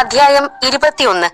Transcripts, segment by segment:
അധ്യായം ഇരുപത്തിയൊന്ന്.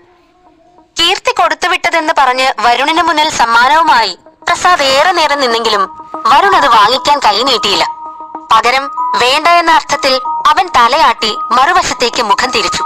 കീർത്തി കൊടുത്തുവിട്ടതെന്ന് പറഞ്ഞ് വരുണിന് മുന്നിൽ സമ്മാനവുമായി പ്രസാദ് ഏറെ നേരം നിന്നെങ്കിലും വരുൺ അത് വാങ്ങിക്കാൻ കൈ നീട്ടിയില്ല. പകരം വേണ്ട എന്ന അർത്ഥത്തിൽ അവൻ തലയാട്ടി മറുവശത്തേക്ക് മുഖം തിരിച്ചു.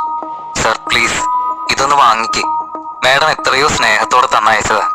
സർ പ്ലീസ് ഇതൊന്ന് വാങ്ങിക്കേ. മാഡം എത്രയോ സ്നേഹത്തോടെ തന്നയച്ചതാ.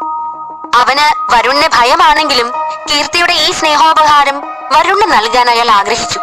അവന് വരുണിനെ ഭയമാണെങ്കിലും കീർത്തിയുടെ ഈ സ്നേഹോപഹാരം വരുണിന് നൽകാൻ അയാൾ ആഗ്രഹിച്ചു.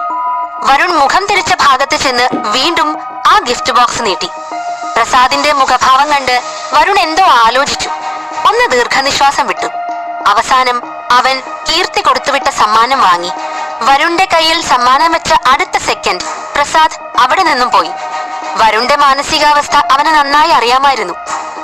വരുൺ മുഖം തിരിച്ച ഭാഗത്ത് ചെന്ന് വീണ്ടും ആ ഗിഫ്റ്റ് ബോക്സ് നീട്ടി. പ്രസാദിന്റെ മുഖഭാവം കണ്ട് വരുൺ എന്തോ ആലോചിച്ചു. ഒന്ന് ദീർഘനിശ്വാസം വിട്ടു. അവസാനം അവൻ കീർത്തി കൊടുത്തുവിട്ട സമ്മാനം വാങ്ങി. വരുണിന്റെ കയ്യിൽ സമ്മാനം വെച്ച അടുത്ത സെക്കൻഡ് പ്രസാദ് അവിടെ നിന്നും പോയി. വരുണിന്റെ മാനസികാവസ്ഥ അവന് നന്നായി അറിയാമായിരുന്നു.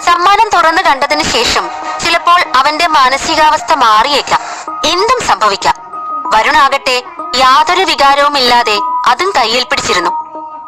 സമ്മാനം തുറന്നു കണ്ടതിന് ശേഷം ചിലപ്പോൾ അവന്റെ മാനസികാവസ്ഥ മാറിയേക്കാം. എന്തും സംഭവിക്കാം. വരുണാകട്ടെ യാതൊരു വികാരവുമില്ലാതെ അതും കയ്യിൽ പിടിച്ചിരുന്നു.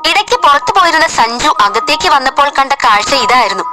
ഇടയ്ക്ക് പുറത്തു പോയിരുന്ന സഞ്ജു അകത്തേക്ക് വന്നപ്പോൾ കണ്ട കാഴ്ച ഇതായിരുന്നു.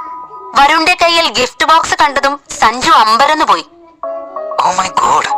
വരുണിന്റെ കയ്യിൽ ഗിഫ്റ്റ് ബോക്സ് കണ്ടതും സഞ്ജു അമ്പരന്നു പോയി. ഓ മൈ ഗോഡ്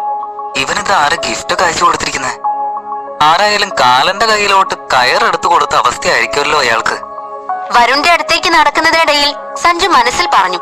ആര് ഗിഫ്റ്റ് ഒക്കെ അയച്ചു കൊടുത്തിരിക്കുന്നത് ആരായാലും കാലന്റെ കയ്യിലോട്ട് എടുത്തു കൊടുത്ത അവസ്ഥയായിരിക്കുമല്ലോ അയാൾക്ക്. വരുണിന്റെ അടുത്തേക്ക് നടക്കുന്നതിനിടയിൽ സഞ്ജു മനസ്സിൽ പറഞ്ഞു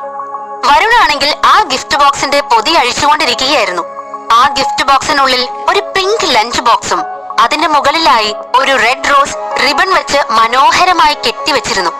വരുണാണെങ്കിൽ ആ ഗിഫ്റ്റ് ബോക്സിന്റെ പൊതി അഴിച്ചുകൊണ്ടിരിക്കുകയായിരുന്നു. ആ ഗിഫ്റ്റ് ബോക്സിനുള്ളിൽ ഒരു പിങ്ക് ലഞ്ച് ബോക്സും അതിന്റെ മുകളിലായി ഒരു റെഡ് റോസ് റിബൺ വെച്ച് മനോഹരമായി കെട്ടിവെച്ചിരുന്നു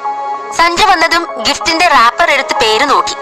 സഞ്ജു വന്നതും ഗിഫ്റ്റിന്റെ റാപ്പർ എടുത്ത് പേര് നോക്കി.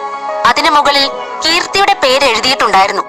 അതിനു മുകളിൽ കീർത്തിയുടെ പേര് എഴുതിയിട്ടുണ്ടായിരുന്നു.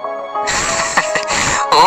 ഓ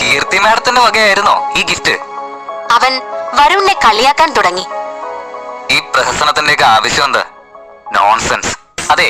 കീർത്തി മാഡത്തിന്റെ വകയായിരുന്നോ ഈ ഗിഫ്റ്റ് അവൻ വരുണിനെ കളിയാക്കാൻ തുടങ്ങി. ഈ പ്രഹസനത്തിന്റെയൊക്കെ ആവശ്യം എന്താ? നോൺസെൻസ് അതെ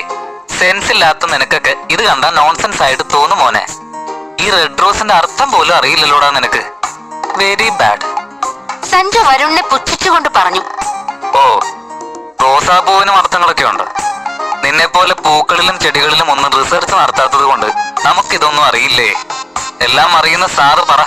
സെൻസ് ഇല്ലാത്ത നിനക്കൊക്കെ ഇത് കണ്ടാൽ നോൺസെൻസ് ആയിട്ട് തോന്നും മോനെ. ഈ റെഡ് റോസിന്റെ അർത്ഥം പോലും അറിയില്ലല്ലോടാ നിനക്ക്. വെരി ബാഡ് സഞ്ജു വരുണിനെ പുച്ഛിച്ചുകൊണ്ട് പറഞ്ഞു. ഓ റോസാപ്പൂവിനും അർത്ഥങ്ങളൊക്കെ ഉണ്ട്. നിന്നെ പോലെ പൂക്കളിലും ചെടികളിലും ഒന്നും റിസർച്ച് നടത്താത്തത് കൊണ്ട് നമുക്കിതൊന്നും അറിയില്ലേ? എല്ലാം അറിയുന്ന സാറ് പറ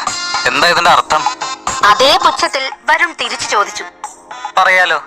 എന്താ ഇതിന്റെ അർത്ഥം? അതേ പുച്ഛത്തിൽ വരുൺ തിരിച്ചു ചോദിച്ചു. പറയാലോ.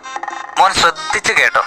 മോൻ ശ്രദ്ധിച്ചു കേട്ടോ.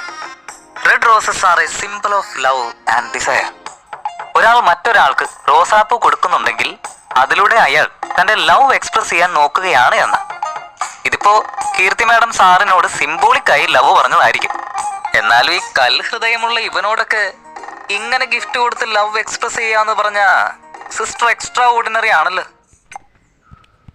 Red roses are a simple of love and desire ഒരാൾ മറ്റൊരാൾക്ക് റോസാപ്പ് കൊടുക്കുന്നുണ്ടെങ്കിൽ അതിലൂടെ അയാൾ തന്റെ ലവ് എക്സ്പ്രസ് ചെയ്യാൻ നോക്കുകയാണ് എന്ന്. ഇതിപ്പോ കീർത്തി മാഡം സാറിനോട് സിംബോളിക്കായി ലവ് പറഞ്ഞതായിരിക്കും. എന്നാലും ഈ കൽഹൃദയമുള്ള ഇവനോടൊക്കെ ഇങ്ങനെ ഗിഫ്റ്റ് കൊടുത്ത് ലവ് എക്സ്പ്രസ് ചെയ്യാന്ന് പറഞ്ഞ സിസ്റ്റർ എക്സ്ട്രാ ഓർഡിനറി ആണല്ലോ.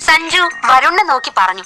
സഞ്ജു വരുണിനെ നോക്കി പറഞ്ഞു.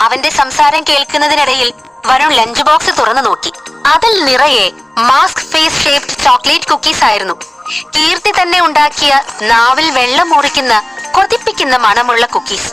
അവന്റെ സംസാരം കേൾക്കുന്നതിനിടയിൽ വരുൺ ലഞ്ച് ബോക്സ് തുറന്നു നോക്കി. അതിൽ നിറയെ mask face shaped chocolate cookies ആയിരുന്നു. കീർത്തി തന്നെ ഉണ്ടാക്കിയ നാവിൽ വെള്ളം മുറിക്കുന്ന കൊതിപ്പിക്കുന്ന മണമുള്ള കുക്കീസ്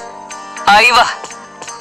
അയ്വ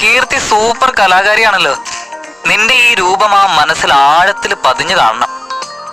കീർത്തി സൂപ്പർ കലാകാരിയാണല്ലോ. നിന്റെ ഈ രൂപം ആ മനസ്സിൽ ആഴത്തിൽ പതിഞ്ഞു കാണണം.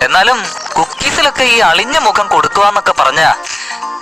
എന്നാലും കുക്കീസിലൊക്കെ ഈ അളിഞ്ഞ മുഖം കൊടുക്കുവാന്നൊക്കെ പറഞ്ഞ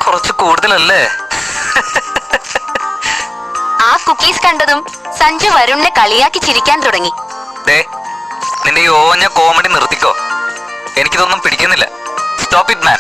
കുറച്ച് കൂടുതലല്ലേ? ആ കുക്കീസ് കണ്ടതും സഞ്ജു വരുണിനെ കളിയാക്കി ചിരിക്കാൻ തുടങ്ങി. ദേ നിന്റെ ഈ ഓഞ്ഞ കോമഡി നിർത്തിക്കോ. എനിക്കിതൊന്നും പിടിക്കുന്നില്ല. സ്റ്റോപ്പ് ഇറ്റ് മാൻ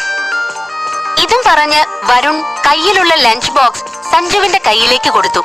ഇതും പറഞ്ഞ് വരുൺ കയ്യിലുള്ള ലഞ്ച് ബോക്സ് സഞ്ജുവിന്റെ കയ്യിലേക്ക് കൊടുത്തു.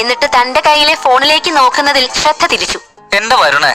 എന്നിട്ട് തന്റെ കയ്യിലെ ഫോണിലേക്ക് നോക്കുന്നതിൽ ശ്രദ്ധ തിരിച്ചു. എന്താ വരുണേ?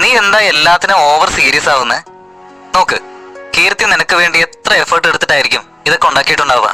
നീ എന്താ എല്ലാത്തിനും ഓവർ സീരിയസ് ആവുന്നേ? നോക്ക് കീർത്തി നിനക്ക് വേണ്ടി എത്ര എഫേർട്ട് എടുത്തിട്ടായിരിക്കും ഇതൊക്കെ ഉണ്ടാക്കിയിട്ടുണ്ടാവുക.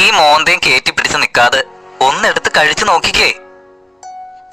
ഈ മോന്തയും കയറ്റി പിടിച്ച് നിൽക്കാതെ ഒന്നെടുത്ത് കഴിച്ചു നോക്കിക്കേ.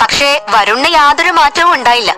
പക്ഷേ വരുണിന് യാതൊരു മാറ്റവും ഉണ്ടായില്ല.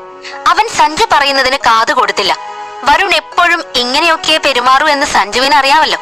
അവൻ സഞ്ജു പറയുന്നതിന് കാതു കൊടുത്തില്ല. വരുൺ എപ്പോഴും ഇങ്ങനെയൊക്കെ പെരുമാറൂ എന്ന് സഞ്ജുവിന് അറിയാമല്ലോ.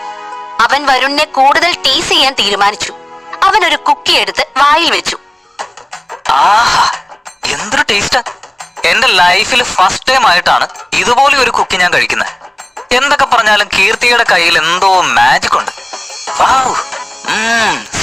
അവൻ വരുണിനെ കൂടുതൽ ടീസ് ചെയ്യാൻ തീരുമാനിച്ചു. അവൻ ഒരു കുക്കി എടുത്ത് വായിൽ വെച്ചു. ആഹാ എന്തൊരു ടേസ്റ്റാ എന്റെ ലൈഫിൽ ഫസ്റ്റ് ടൈം ആയിട്ടാണ് ഇതുപോലെ ഒരു കുക്കി ഞാൻ കഴിക്കുന്നത് എന്തൊക്കെ പറഞ്ഞാലും കീർത്തിയുടെ കയ്യിൽ എന്തോ മാജിക് ഉണ്ട്.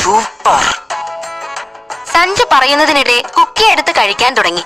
സൂപ്പർ സഞ്ജു പറയുന്നതിനിടെ കുക്കി എടുത്ത് കഴിക്കാൻ തുടങ്ങി.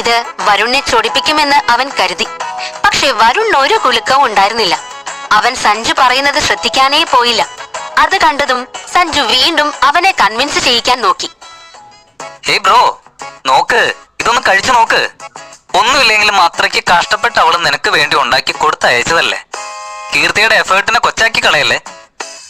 ഇത് വരുണിനെ ചൊടിപ്പിക്കുമെന്ന് അവൻ കരുതി. പക്ഷെ വരുൺ ഒരു കുലുക്കവും ഉണ്ടായിരുന്നില്ല. അവൻ സഞ്ജു പറയുന്നത് ശ്രദ്ധിക്കാനേ പോയില്ല. അത് കണ്ടതും സഞ്ജു വീണ്ടും അവനെ കൺവിൻസ് ചെയ്യിക്കാൻ നോക്കി. ഹേ ബ്രോ നോക്ക് ഇതൊന്ന് കഴിച്ചു നോക്ക്. ഒന്നുമില്ലെങ്കിലും അത്രയ്ക്ക് കഷ്ടപ്പെട്ട് അവൾ നിനക്ക് വേണ്ടി ഉണ്ടാക്കി കൊടുത്തയച്ചതല്ലേ കീർത്തിയുടെ എഫേർട്ടിനെ കൊച്ചാക്കി കളയല്ലേ?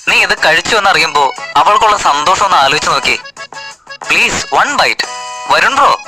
നീ ഇത് കഴിച്ചു എന്നറിയുമ്പോ അവൾക്കുള്ള സന്തോഷം ഒന്ന് ആലോചിച്ചു നോക്കി. പ്ലീസ് വൺ ബൈറ്റ് വരുണ്ടോ?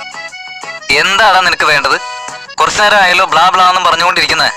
എന്താടാ നിനക്ക് വേണ്ടത്? കുറച്ചു നേരം ആയല്ലോ ബ്ലാ ബ്ലാ എന്നും പറഞ്ഞുകൊണ്ടിരിക്കുന്നത്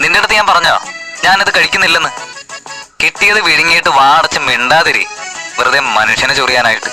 നിന്റെ അടുത്ത് ഞാൻ പറഞ്ഞോ? ഞാനിത് കഴിക്കുന്നില്ലെന്ന്. കിട്ടിയത് വിഴുങ്ങിയിട്ട് വാടച്ച് മിണ്ടാതിരി. വെറുതെ മനുഷ്യനെ ചൊറിയാനായിട്ട്.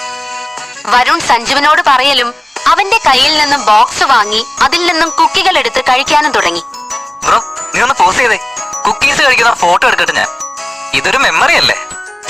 വരുൺ സഞ്ജുവിനോട് പറയലും അവന്റെ കയ്യിൽ നിന്നും ബോക്സ് വാങ്ങി അതിൽ നിന്നും കുക്കികൾ എടുത്ത് കഴിക്കാനും തുടങ്ങി. ബ്രോ നീ ഒന്ന് പോസ് ചെയ്തേ. കുക്കീസ് കഴിക്കുന്ന ഫോട്ടോ എടുക്കട്ടെ ഞാൻ. ഇതൊരു മെമ്മറി അല്ലേ?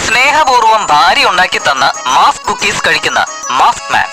സ്നേഹപൂർവം ഭാര്യ ഉണ്ടാക്കി തന്ന മാസ് കുക്കീസ് കഴിക്കുന്ന മാഫ് മാൻ.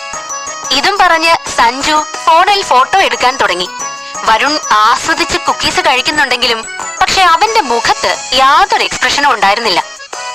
ഇതും പറഞ്ഞ് സഞ്ജു ഫോണിൽ ഫോട്ടോ എടുക്കാൻ തുടങ്ങി. വരുൺ ആസ്വദിച്ച് കുക്കീസ് കഴിക്കുന്നുണ്ടെങ്കിലും പക്ഷെ അവന്റെ മുഖത്ത് യാതൊരു എക്സ്പ്രഷനും ഉണ്ടായിരുന്നില്ല.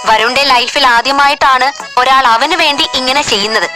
വരുണിന്റെ ലൈഫിൽ ആദ്യമായിട്ടാണ് ഒരാൾ അവന് വേണ്ടി ഇങ്ങനെ ചെയ്യുന്നത്.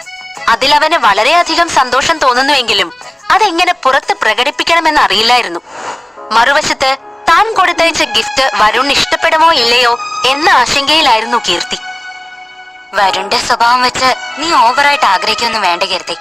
അതിൽ അവന് വളരെയധികം സന്തോഷം തോന്നുന്നുവെങ്കിലും അതെങ്ങനെ പുറത്ത് പ്രകടിപ്പിക്കണമെന്ന് അറിയില്ലായിരുന്നു. മറുവശത്ത് താൻ കൊടുത്തയച്ച ഗിഫ്റ്റ് വരുൺ ഇഷ്ടപ്പെടുമോ ഇല്ലയോ എന്ന ആശങ്കയിലായിരുന്നു കീർത്തി. വരുണിന്റെ സ്വഭാവം വെച്ച് നീ ഓവറായിട്ട് ആഗ്രഹിക്കൊന്നും വേണ്ട കീർത്തി.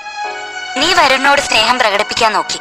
നീ വരുണിനോട് സ്നേഹം പ്രകടിപ്പിക്കാൻ നോക്കി.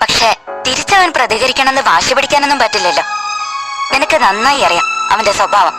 പക്ഷെ തിരിച്ചവൻ പ്രതികരിക്കണമെന്ന് വാശി പിടിക്കാനൊന്നും പറ്റില്ലല്ലോ. നിനക്ക് നന്നായി അറിയാം അവന്റെ സ്വഭാവം.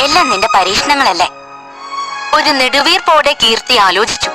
എല്ലാം നിന്റെ പരീക്ഷണങ്ങളല്ലേ. ഒരു നെടുവീർപ്പോടെ കീർത്തി ആലോചിച്ചു.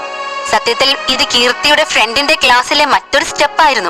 സത്യത്തിൽ ഇത് കീർത്തിയുടെ ഫ്രണ്ടിന്റെ ക്ലാസ്സിലെ മറ്റൊരു സ്റ്റെപ്പായിരുന്നു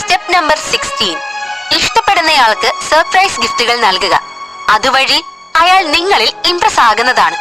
സ്റ്റെപ്പ് നമ്പർ സിക്സ്റ്റീൻ ഇഷ്ടപ്പെടുന്നയാൾക്ക് സർപ്രൈസ് ഗിഫ്റ്റുകൾ നൽകുക. അതുവഴി അയാൾ നിങ്ങളിൽ ഇംപ്രസ് ആകുന്നതാണ്.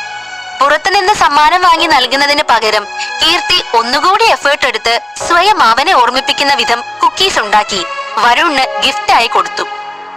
പുറത്തുനിന്ന് സമ്മാനം വാങ്ങി നൽകുന്നതിന് പകരം കീർത്തി ഒന്നുകൂടി എഫേർട്ട് എടുത്ത് സ്വയം അവനെ ഓർമ്മിപ്പിക്കുന്ന വിധം കുക്കീസ് ഉണ്ടാക്കി വരുണിന് ഗിഫ്റ്റായി കൊടുത്തു.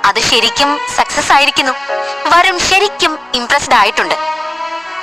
അത് ശരിക്കും സക്സസ് ആയിരിക്കുന്നു. വരുൺ ശരിക്കും ഇംപ്രസ്ഡ് ആയിട്ടുണ്ട്.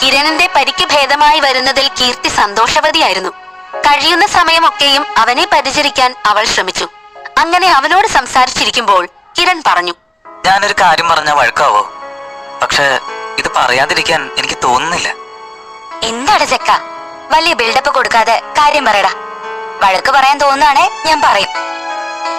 കിരണിന്റെ പരിക്ക് ഭേദമായി വരുന്നതിൽ കീർത്തി സന്തോഷവതിയായിരുന്നു. കഴിയുന്ന സമയമൊക്കെയും അവനെ പരിചരിക്കാൻ അവൾ ശ്രമിച്ചു. അങ്ങനെ അവനോട് സംസാരിച്ചിരിക്കുമ്പോൾ കിരൺ പറഞ്ഞു ഞാനൊരു കാര്യം പറഞ്ഞ വഴക്കാവോ? പക്ഷെ ഇത് പറയാതിരിക്കാൻ എനിക്ക് തോന്നുന്നില്ല. എന്താണ് ചെക്ക? വലിയ ബിൽഡപ്പ് കൊടുക്കാതെ കാര്യം പറയടാ. വഴക്ക് പറയാൻ തോന്നുകയാണെ ഞാൻ പറയും.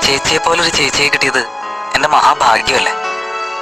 ചേച്ചിയെ പോലെ ഒരു ചേച്ചിയെ കിട്ടിയത് എന്റെ മഹാഭാഗ്യമല്ലേ.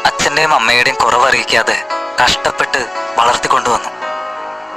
അച്ഛന്റെയും അമ്മയുടെയും കുറവറിയിക്കാതെ കഷ്ടപ്പെട്ട് വളർത്തിക്കൊണ്ടുവന്നു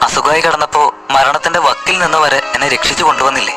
അസുഖമായി കിടന്നപ്പോ മരണത്തിന്റെ വക്കിൽ നിന്ന് വരെ എന്നെ രക്ഷിച്ചു കൊണ്ടുവന്നില്ലേ.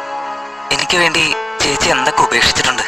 എനിക്ക് വേണ്ടി ചേച്ചി എന്തൊക്കെ ഉപേക്ഷിച്ചിട്ടുണ്ട്?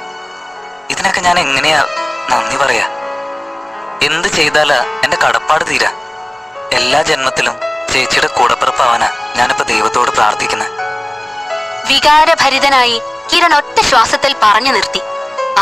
ഇതിനൊക്കെ ഞാൻ എങ്ങനെയാ നന്ദി പറയാ? എന്ത് ചെയ്താലാ എന്റെ കടപ്പാട് തീരാ? എല്ലാ ജന്മത്തിലും ചേച്ചിയുടെ കൂടപ്പിറപ്പാവാനാ ഞാനിപ്പോ ദൈവത്തോട് പ്രാർത്ഥിക്കുന്നത് വികാരഭരിതനായി കിരൺ ഒറ്റ ശ്വാസത്തിൽ പറഞ്ഞു നിർത്തി.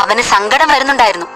അവന് സങ്കടം വരുന്നുണ്ടായിരുന്നു.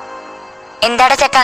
എന്താടാ ചെക്ക?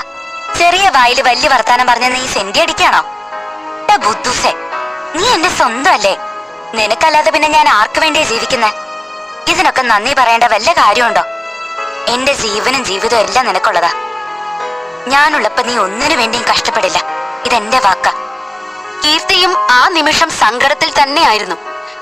ചെറിയ വായിൽ വലിയ വർത്താനം പറഞ്ഞ നീ സെന്റി അടിക്കാണോ? ബുദ്ധുസെ നീ എന്റെ സ്വന്തം അല്ലേ? നിനക്കല്ലാതെ പിന്നെ ഞാൻ ആർക്കു വേണ്ടിയാ ജീവിക്കുന്നെ? ഇതിനൊക്കെ നന്ദി പറയേണ്ട വല്ല കാര്യമുണ്ടോ? എന്റെ ജീവനും ജീവിതവും എല്ലാം നിനക്കുള്ളതാ. ഞാനുള്ളപ്പോ നീ ഒന്നിനു വേണ്ടിയും കഷ്ടപ്പെടില്ല. ഇതെന്റെ വാക്ക. കീർത്തിയും ആ നിമിഷം സങ്കടത്തിൽ തന്നെയായിരുന്നു.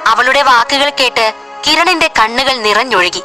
അവളുടെ വാക്കുകൾ കേട്ട് കിരണിന്റെ കണ്ണുകൾ നിറഞ്ഞൊഴുകി.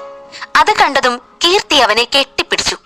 അത് കണ്ടതും കീർത്തി അവനെ കെട്ടിപ്പിടിച്ചു.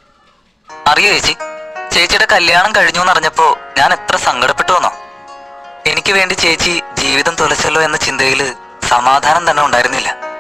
അറിയോ ചേച്ചി? ചേച്ചിയുടെ കല്യാണം കഴിഞ്ഞു എന്നറിഞ്ഞപ്പോ ഞാൻ എത്ര സങ്കടപ്പെട്ടു വന്നോ. എനിക്ക് വേണ്ടി ചേച്ചി ജീവിതം തുലച്ചല്ലോ എന്ന ചിന്തയിൽ സമാധാനം തന്നെ ഉണ്ടായിരുന്നില്ല.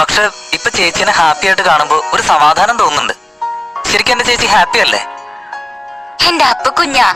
പക്ഷെ ഇപ്പൊ ചേച്ചിനെ ഹാപ്പി ആയിട്ട് കാണുമ്പോ ഒരു സമാധാനം തോന്നുന്നുണ്ട്. ശരിക്കും എന്റെ ചേച്ചി ഹാപ്പി അല്ലേ? എന്റെ അപ്പ കുഞ്ഞാ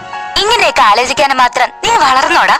ഇങ്ങനെയൊക്കെ ആലോചിക്കാനും മാത്രം നീ വളർന്നോടാ.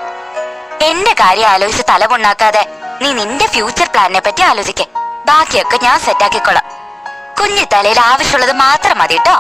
എന്റെ കാര്യം ആലോചിച്ച് തല പൊണ്ണാക്കാതെ നീ നിന്റെ ഫ്യൂച്ചർ പ്ലാനിനെ പറ്റി ആലോചിക്കേ. ബാക്കിയൊക്കെ ഞാൻ സെറ്റാക്കിക്കൊള്ളാം കുഞ്ഞു തലയിൽ ആവശ്യമുള്ളത് മാത്രം മതി കേട്ടോ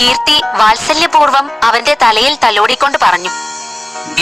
കീർത്തി വാത്സല്യപൂർവം അവന്റെ തലയിൽ തലോടിക്കൊണ്ട് പറഞ്ഞു.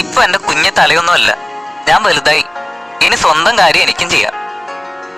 ഇപ്പൊ എന്റെ കുഞ്ഞെ തലയൊന്നുമല്ല ഞാൻ വലുതായി. ഇനി സ്വന്തം കാര്യം എനിക്കും ചെയ്യാം.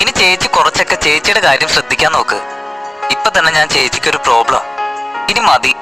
ഇനി ചേച്ചി കുറച്ചൊക്കെ ചേച്ചിയുടെ കാര്യം ശ്രദ്ധിക്കാൻ നോക്ക്. ഇപ്പൊ തന്നെ ഞാൻ ചേച്ചിക്ക് ഒരു പ്രോബ്ലം. ഇനി മതി.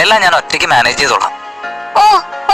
എല്ലാം ഞാൻ ഒറ്റയ്ക്ക് മാനേജ് ചെയ്തോളാം. ഓ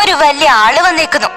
ഒരു വലിയ ആൾ വന്നേക്കുന്നു.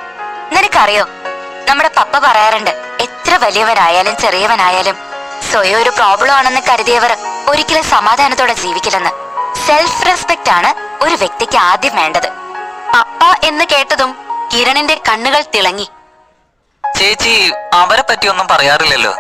നിനക്കറിയോ? നമ്മുടെ പപ്പ പറയാറുണ്ട് എത്ര വലിയവനായാലും ചെറിയവനായാലും സ്വയം ഒരു പ്രോബ്ലം ആണെന്ന് കരുതിയവർ ഒരിക്കലും സമാധാനത്തോടെ ജീവിക്കില്ലെന്ന്. സെൽഫ് റെസ്പെക്ട് ആണ് ഒരു വ്യക്തിക്ക് ആദ്യം വേണ്ടത്. പപ്പ എന്ന് കേട്ടതും കിരണിന്റെ കണ്ണുകൾ തിളങ്ങി. ചേച്ചി അവരെ പറ്റി ഒന്നും പറയാറില്ലല്ലോ.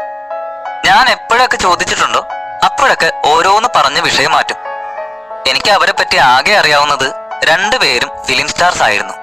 ഞാൻ എപ്പോഴൊക്കെ ചോദിച്ചിട്ടുണ്ടോ അപ്പോഴൊക്കെ ഓരോന്ന് പറഞ്ഞ് വിഷയം മാറ്റും. എനിക്ക് അവരെ പറ്റി ആകെ അറിയാവുന്നത് രണ്ടുപേരും ഫിലിം സ്റ്റാർസ് ആയിരുന്നു.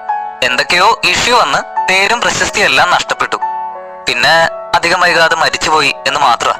എന്തൊക്കെയോ ഇഷ്യൂ വന്ന് പേരും പ്രശസ്തിയും എല്ലാം നഷ്ടപ്പെട്ടു. പിന്നെ അധികം വൈകാതെ മരിച്ചുപോയി എന്ന് മാത്രമാ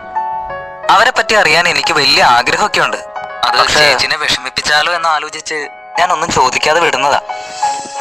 അവരെ പറ്റി അറിയാൻ എനിക്ക് വലിയ ആഗ്രഹമൊക്കെ ഉണ്ട്. അത് ചേച്ചിനെ വിഷമിപ്പിച്ചാലോ എന്ന് ആലോചിച്ച് ഞാൻ ഒന്നും ചോദിക്കാതെ വിടുന്നതാ.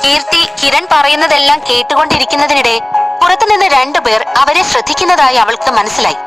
കീർത്തി കിരൺ പറയുന്നതെല്ലാം കേട്ടുകൊണ്ടിരിക്കുന്നതിനിടെ പുറത്തുനിന്ന് രണ്ടുപേർ അവരെ ശ്രദ്ധിക്കുന്നതായി അവൾക്ക് മനസ്സിലായി.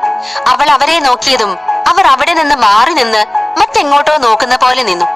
അവൾ അവരെ നോക്കിയതും അവർ അവിടെ നിന്ന് മാറി നിന്ന് മറ്റെങ്ങോട്ടോ നോക്കുന്ന പോലെ നിന്നു.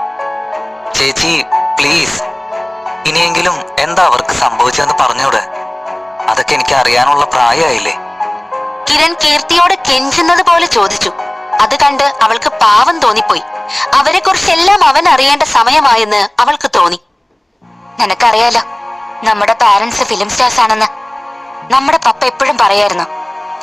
ചേച്ചി പ്ലീസ് ഇനിയെങ്കിലും എന്താ അവർക്ക് സംഭവിച്ചതെന്ന് പറഞ്ഞൂടെ? അതൊക്കെ എനിക്ക് അറിയാനുള്ള പ്രായമായില്ലേ? കിരൺ കീർത്തിയോട് കെഞ്ചുന്നത് പോലെ ചോദിച്ചു. അത് കണ്ട് അവൾക്ക് പാവം തോന്നിപ്പോയി. അവരെ കുറിച്ചെല്ലാം അവൻ അറിയേണ്ട സമയമായെന്ന് അവൾക്ക് തോന്നി. നിനക്കറിയാലോ നമ്മുടെ പാരന്റ്സ് ഫിലിം സ്റ്റാർസ് ആണെന്ന്. നമ്മുടെ പപ്പ എപ്പോഴും പറയായിരുന്നു.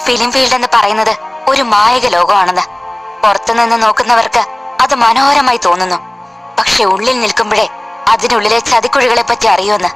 ഫിലിം ഫീൽഡ് എന്ന് പറയുന്നത് ഒരു മായക ലോകമാണെന്ന് പുറത്തുനിന്ന് നോക്കുന്നവർക്ക് അത് മനോഹരമായി തോന്നുന്നു. പക്ഷെ ഉള്ളിൽ നിൽക്കുമ്പോഴേ അതിനുള്ളിലെ ചതിക്കുഴികളെ പറ്റി അറിയുമെന്ന്.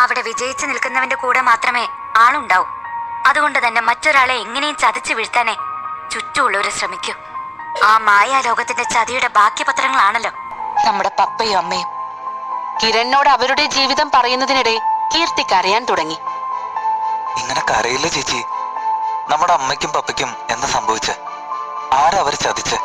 അവിടെ വിജയിച്ചു നിൽക്കുന്നവന്റെ കൂടെ മാത്രമേ ആളുണ്ടാവൂ. അതുകൊണ്ട് തന്നെ മറ്റൊരാളെ എങ്ങനെയും ചതിച്ചു വീഴ്ത്താനേ ചുറ്റുമുള്ളവര് ശ്രമിക്കൂ. ആ മായാലോകത്തിന്റെ ചതിയുടെ ബാക്കി പത്രങ്ങളാണല്ലോ. നമ്മുടെ പപ്പയും അമ്മയും. കിരണിനോട് അവരുടെ ജീവിതം പറയുന്നതിനിടെ കീർത്തിക്ക് അറിയാൻ തുടങ്ങി. ഇങ്ങനെ കരയില്ല ചേച്ചി? നമ്മുടെ അമ്മയ്ക്കും പപ്പയ്ക്കും എന്താ സംഭവിച്ചെ? ആരാ അവർ ചതിച്ച്?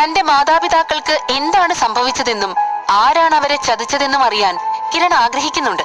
തന്റെ മാതാപിതാക്കൾക്ക് എന്താണ് സംഭവിച്ചതെന്നും ആരാണ് അവരെ ചതിച്ചതെന്നും അറിയാൻ കിരൺ ആഗ്രഹിക്കുന്നുണ്ട്.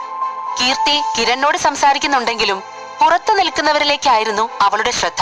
കീർത്തി കിരണിനോട് സംസാരിക്കുന്നുണ്ടെങ്കിലും പുറത്തു നിൽക്കുന്നവരിലേക്കായിരുന്നു അവളുടെ ശ്രദ്ധ.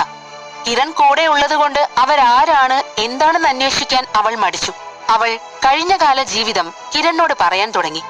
കിരൺ കൂടെ ഉള്ളതുകൊണ്ട് അവരാരാണ് എന്താണെന്ന് അന്വേഷിക്കാൻ അവൾ മടിച്ചു. അവൾ കഴിഞ്ഞകാല ജീവിതം കിരണിനോട് പറയാൻ തുടങ്ങി.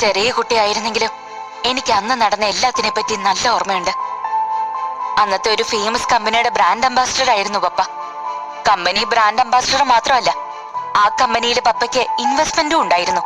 ചെറിയ കുട്ടിയായിരുന്നെങ്കിലും എനിക്ക് അന്ന് നടന്ന എല്ലാത്തിനെ പറ്റി നല്ല ഓർമ്മയുണ്ട്. അന്നത്തെ ഒരു ഫേമസ് കമ്പനിയുടെ ബ്രാൻഡ് അംബാസിഡർ ആയിരുന്നു പപ്പ. കമ്പനി ബ്രാൻഡ് അംബാസിഡർ മാത്രമല്ല ആ കമ്പനിയിൽ പപ്പയ്ക്ക് ഇൻവെസ്റ്റ്മെന്റും ഉണ്ടായിരുന്നു.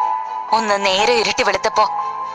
ഒന്ന് നേരെ ഇരുട്ടി വെളുത്തപ്പോ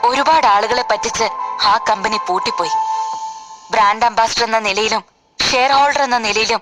ഒരുപാട് ആളുകളെ പറ്റിച്ച് ആ കമ്പനി പൂട്ടിപ്പോയി. ബ്രാൻഡ് അംബാസിഡർ എന്ന നിലയിലും ഷെയർ ഹോൾഡർ എന്ന നിലയിലും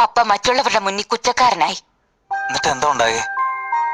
പപ്പ മറ്റുള്ളവരുടെ മുന്നിൽ കുറ്റക്കാരനായി. എന്നിട്ട് എന്താ ഉണ്ടായേ?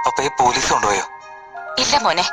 പപ്പയെ പോലീസ് കൊണ്ടുപോയോ? ഇല്ല മോനെ.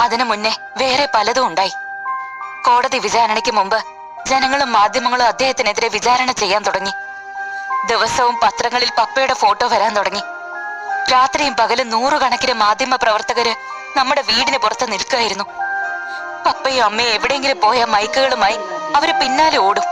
അതിനു മുന്നേ വേറെ പലതും ഉണ്ടായി. കോടതി വിചാരണയ്ക്ക് മുമ്പ് ജനങ്ങളും മാധ്യമങ്ങളും അദ്ദേഹത്തിനെതിരെ വിചാരണ ചെയ്യാൻ തുടങ്ങി. ദിവസവും പത്രങ്ങളിൽ പപ്പയുടെ ഫോട്ടോ വരാൻ തുടങ്ങി. രാത്രിയും പകലും നൂറുകണക്കിന് മാധ്യമ പ്രവർത്തകര് നമ്മുടെ വീടിന് പുറത്ത് നിൽക്കുകയായിരുന്നു. പപ്പയും അമ്മയും എവിടെയെങ്കിലും പോയ മൈക്കുകളുമായി അവർ പിന്നാലെ ഓടും.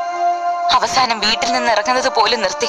അവസാനം വീട്ടിൽ നിന്ന് ഇറങ്ങുന്നത് പോലും നിർത്തി.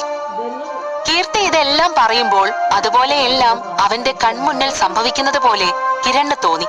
കീർത്തി ഇതെല്ലാം പറയുമ്പോൾ അതുപോലെ എല്ലാം അവന്റെ കൺമുന്നിൽ സംഭവിക്കുന്നത് പോലെ കിരണ് തോന്നി.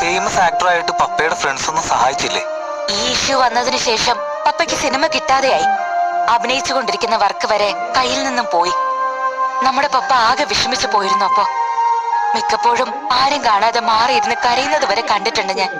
ഫേമസ് ആക്ടറായിട്ട് പപ്പയുടെ ഫ്രണ്ട്സ് ഒന്നും സഹായിച്ചില്ലേ? ഈ ഇഷ്യൂ വന്നതിന് ശേഷം പപ്പയ്ക്ക് സിനിമ കിട്ടാതെയായി. അഭിനയിച്ചുകൊണ്ടിരിക്കുന്ന വർക്ക് വരെ കയ്യിൽ നിന്നും പോയി. നമ്മുടെ പപ്പ ആകെ വിഷമിച്ചു പോയിരുന്നു അപ്പോ. മിക്കപ്പോഴും ആരും കാണാതെ മാറിയിരുന്ന് കരയുന്നത് വരെ കണ്ടിട്ടുണ്ട് ഞാൻ.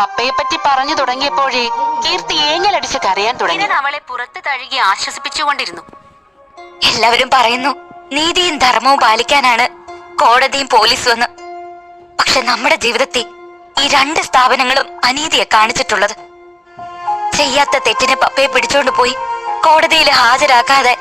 പപ്പയെ പറ്റി പറഞ്ഞു തുടങ്ങിയപ്പോഴേ കീർത്തി ഏങ്ങലടിച്ച് കരയാൻ തുടങ്ങി. അവളെ പുറത്ത് തഴുകി ആശ്വസിപ്പിച്ചുകൊണ്ടിരുന്നു. എല്ലാവരും പറയുന്നു നീതിയും ധർമ്മവും പാലിക്കാനാണ് കോടതിയും പോലീസും എന്ന്. പക്ഷെ നമ്മുടെ ജീവിതത്തിൽ ഈ രണ്ട് സ്ഥാപനങ്ങളും അനീതിയെ കാണിച്ചിട്ടുള്ളത് ചെയ്യാത്ത തെറ്റിനെ പപ്പയെ പിടിച്ചോണ്ട് പോയി കോടതിയിൽ ഹാജരാക്കാതെ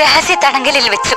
രഹസ്യ തടങ്കലിൽ വെച്ചു.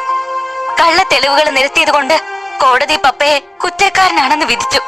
കള്ള തെളിവുകൾ നിരത്തിയത് കൊണ്ട് കോടതി പപ്പയെ കുറ്റക്കാരനാണെന്ന് വിധിച്ചു.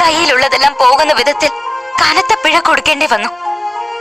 കയ്യിലുള്ളതെല്ലാം പോകുന്ന വിധത്തിൽ കനത്ത പിഴ കൊടുക്കേണ്ടി വന്നു.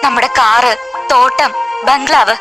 നമ്മുടെ കാറ് തോട്ടം ബംഗ്ലാവ്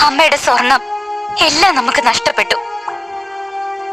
അമ്മയുടെ സ്വർണം എല്ലാം നമുക്ക് നഷ്ടപ്പെട്ടു.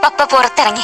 പപ്പ പുറത്തിറങ്ങി.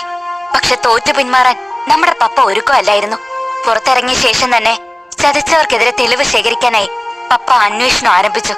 പക്ഷെ തോറ്റു പിന്മാറാൻ നമ്മുടെ പപ്പ ഒരുക്കമല്ലായിരുന്നു. പുറത്തിറങ്ങിയ ശേഷം തന്നെ ചതിച്ചവർക്കെതിരെ തെളിവ് ശേഖരിക്കാനായി പപ്പ അന്വേഷണം ആരംഭിച്ചു.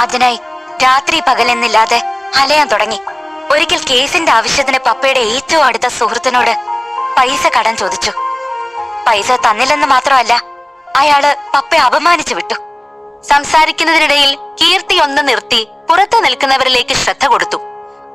അതിനായി രാത്രി പകലെന്നില്ലാതെ അലയാൻ തുടങ്ങി. ഒരിക്കൽ കേസിന്റെ ആവശ്യത്തിന് പപ്പയുടെ ഏറ്റവും അടുത്ത സുഹൃത്തിനോട് പൈസ കടം ചോദിച്ചു. പൈസ തന്നില്ലെന്ന് മാത്രമല്ല അയാൾ പപ്പയെ അപമാനിച്ചു വിട്ടു. സംസാരിക്കുന്നതിനിടയിൽ കീർത്തി ഒന്ന് നിർത്തി പുറത്തു നിൽക്കുന്നവരിലേക്ക് ശ്രദ്ധ കൊടുത്തു.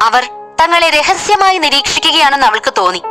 അവർ തങ്ങളെ രഹസ്യമായി നിരീക്ഷിക്കുകയാണെന്ന് അവൾക്ക് തോന്നി.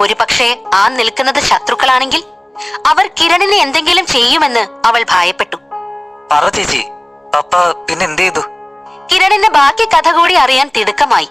ഒരു പക്ഷേ ആ നിൽക്കുന്നത് ശത്രുക്കളാണെങ്കിൽ അവർ കിരണിനെ എന്തെങ്കിലും ചെയ്യുമെന്ന് അവൾ ഭയപ്പെട്ടു. പറ ചേച്ചി. പപ്പ പിന്നെ എന്ത് ചെയ്തു? കിരണിന്റെ ബാക്കി കഥ കൂടി അറിയാൻ തിടുക്കമായി.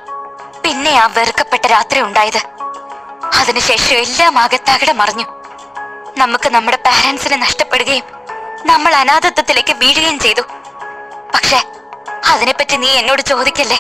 പിന്നെ ആ വെറുക്കപ്പെട്ട രാത്രി ഉണ്ടായത്. അതിനുശേഷം എല്ലാം ആകത്താകടെ മറിഞ്ഞു നമുക്ക് നമ്മുടെ പാരന്റ്സിനെ നഷ്ടപ്പെടുകയും നമ്മൾ അനാഥത്വത്തിലേക്ക് വീഴുകയും ചെയ്തു. പക്ഷെ അതിനെപ്പറ്റി നീ എന്നോട് ചോദിക്കല്ലേ?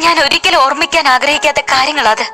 ഞാൻ ഒരിക്കലും ഓർമ്മിക്കാൻ ആഗ്രഹിക്കാത്ത കാര്യങ്ങളത്.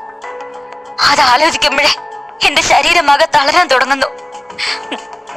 അത് ആലോചിക്കുമ്പോഴേ എന്റെ ശരീരമാകെ തളരാൻ തുടങ്ങുന്നു.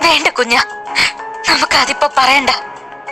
വേണ്ട കുഞ്ഞ. നമുക്കതിപ്പോ പറയണ്ട.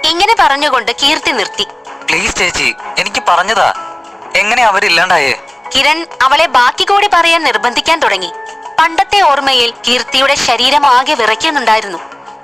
ഇങ്ങനെ പറഞ്ഞുകൊണ്ട് കീർത്തി നിർത്തി. പ്ലീസ് ചേച്ചി എനിക്ക് പറഞ്ഞതാ. എങ്ങനെ അവരില്ലാണ്ടായേ? കിരൺ അവളെ ബാക്കി കൂടി പറയാൻ നിർബന്ധിക്കാൻ തുടങ്ങി. പണ്ടത്തെ ഓർമ്മയിൽ കീർത്തിയുടെ ശരീരം ആകെ വിറയ്ക്കുന്നുണ്ടായിരുന്നു.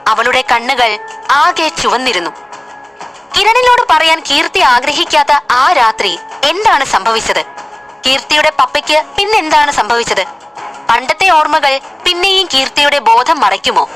അവളുടെ കണ്ണുകൾ ആകെ ചുവന്നിരുന്നു. കിരണിനോട് പറയാൻ കീർത്തി ആഗ്രഹിക്കാത്ത ആ രാത്രി എന്താണ് സംഭവിച്ചത്? കീർത്തിയുടെ പപ്പയ്ക്ക് പിന്നെന്താണ് സംഭവിച്ചത്? പണ്ടത്തെ ഓർമ്മകൾ പിന്നെയും കീർത്തിയുടെ ബോധം മറയ്ക്കുമോ?